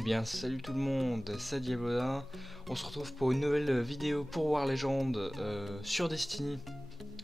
bien salut tout le monde, c'est Diabolin. On se retrouve pour une nouvelle vidéo pour War Legend euh, sur Destiny.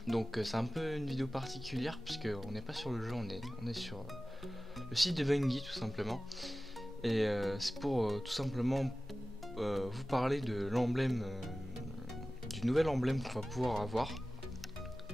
Donc euh, c'est un peu une vidéo particulière puisque on n'est pas sur le jeu, on est, on est sur euh, le site de Bungie tout simplement. Et c'est pour tout simplement vous parler de l'emblème, du nouvel emblème qu'on va pouvoir avoir.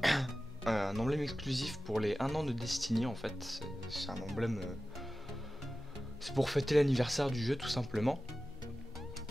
un emblème exclusif pour les 1 an de Destiny en fait. C'est un emblème c'est pour fêter l'anniversaire du jeu tout simplement.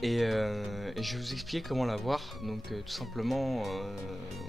Et, euh, je vais vous expliquer comment l'avoir. Donc euh, tout simplement, euh,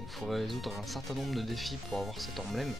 il faudrait résoudre un certain nombre de défis pour avoir cet emblème.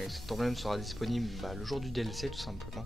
Et cet emblème sera disponible bah, le jour du DLC tout simplement.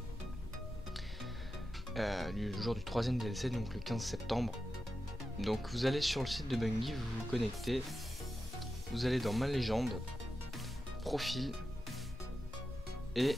le jour du troisième DLC, donc le 15 septembre. Donc vous allez sur le site de Bungie, vous vous connectez. Vous allez dans ma légende, profil, et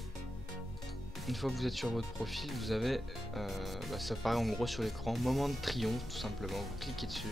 une fois que vous êtes sur votre profil, vous avez, euh, bah, ça apparaît en gros sur l'écran, moment de triomphe tout simplement, vous cliquez dessus.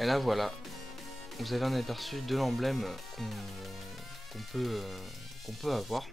Et là voilà, vous avez un aperçu de l'emblème qu'on peut, euh, peut avoir.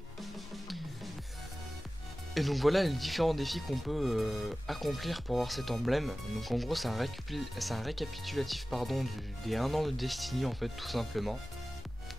Et donc voilà les différents défis qu'on peut euh, accomplir pour avoir cet emblème. Donc en gros c'est un, un, récapitulatif pardon, des 1 an de Destiny en fait tout simplement.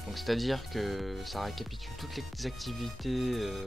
Donc c'est-à-dire que ça récapitule toutes les activités, euh,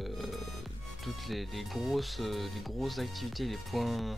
toutes les, grosses, euh, les grosses activités, les points,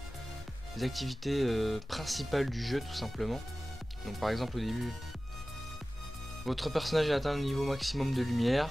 les activités euh, principales du jeu tout simplement. Donc par exemple au début, votre personnage a atteint le niveau maximum de lumière,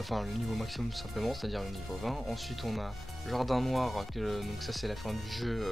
enfin le niveau maximum tout simplement, c'est-à-dire le niveau 20. Ensuite on a Jardin Noir, donc ça c'est la fin du jeu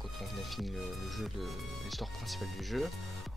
quand on a fini le jeu de l'histoire principale du jeu.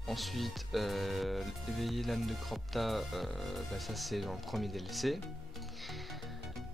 Ensuite, euh, éveiller l'âme de Cropta, euh, bah, ça c'est dans le premier DLC.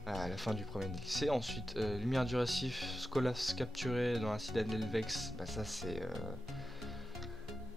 À la fin du premier DLC. Ensuite, euh, Lumière du Récif, Skolas capturé dans la citadelle Vex, bah, ça c'est.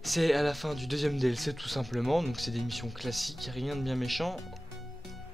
C'est à la fin du deuxième DLC tout simplement, donc c'est des missions classiques, rien de bien méchant.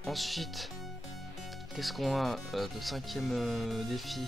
Ensuite, qu'est-ce qu'on a de cinquième défi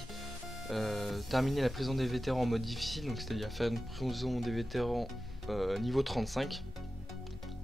Terminer la prison des vétérans en mode difficile, donc c'est-à-dire faire une prison des vétérans euh, niveau 35.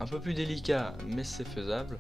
Un peu plus délicat, mais c'est faisable.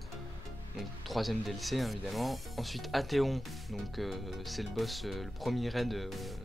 Donc troisième DLC hein, évidemment. Ensuite Athéon, donc euh, c'est le boss, euh, le premier raid,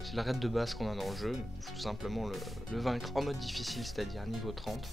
c'est la raid de base qu'on a dans le jeu. Tout simplement le, vaincre en mode difficile, c'est-à-dire niveau 30.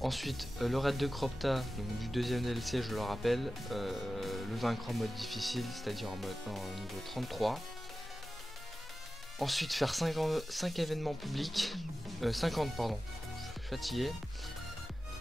Ensuite le raid de Cropta, donc du deuxième DLC je le rappelle, le vaincre en mode difficile, c'est-à-dire en mode niveau 33. Ensuite faire 5, 5 événements publics, 50 pardon, fatigué.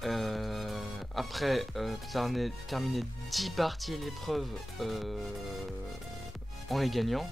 Euh, après, euh, terminer 10 parties à l'épreuve euh, en les gagnant,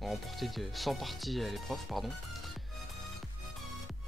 en remporter 100 parties à l'épreuve, pardon.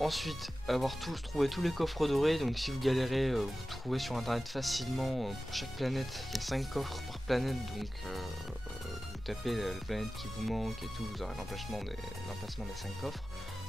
Ensuite, avoir tous trouvé tous les coffres dorés. Donc, si vous galérez, vous trouvez sur internet facilement pour chaque planète. Il y a 5 coffres par planète. Donc, tapez la, planète qui vous manque et tout. Vous aurez l'emplacement des, des 5 coffres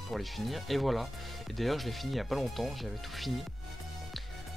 pour les finir. Et voilà. Et d'ailleurs, je l'ai fini il y a pas longtemps. J'avais tout fini.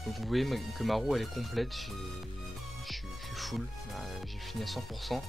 Donc, vous voyez que ma roue elle est complète. Je suis full. Euh, j'ai fini à 100%.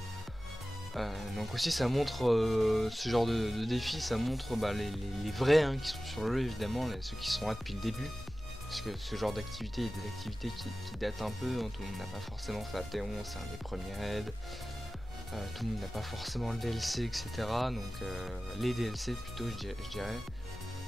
Euh, donc aussi ça montre euh, ce genre de, défi, ça montre bah, les, vrais hein, qui sont sur le jeu évidemment, ceux qui sont là depuis le début. Parce que ce genre d'activité, a des activités qui, datent un peu, monde n'a pas forcément fait Athéon, c'est un des premiers raids. Euh, tout le monde n'a pas forcément le DLC, etc. Donc les DLC plutôt je dirais.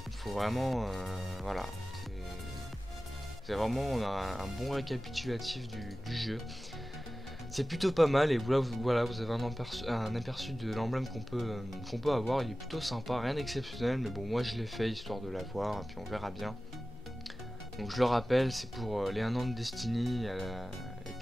Il faut vraiment, voilà, c'est vraiment un, bon récapitulatif du jeu. C'est plutôt pas mal et voilà vous, voilà, vous avez un aperçu, un aperçu de l'emblème qu'on peut, euh, peut avoir. Il est plutôt sympa, rien d'exceptionnel, mais bon, moi je l'ai fait histoire de l'avoir, et puis on verra bien. Donc je le rappelle, c'est pour euh, les 1 an de Destiny, et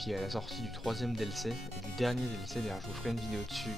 puis à la sortie du troisième DLC, et du dernier DLC, d'ailleurs je vous ferai une vidéo dessus,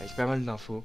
avec pas mal d'infos.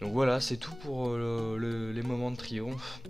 Donc voilà, c'est tout pour euh, les moments de triomphe.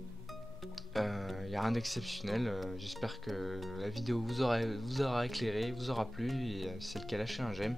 Il euh, n'y a rien d'exceptionnel. Euh, j'espère que la vidéo vous aura, éclairé, vous aura plu. Et si c'est le cas, lâchez un j'aime.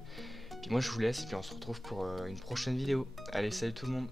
Puis moi je vous laisse et puis on se retrouve pour une prochaine vidéo. Allez, salut tout le monde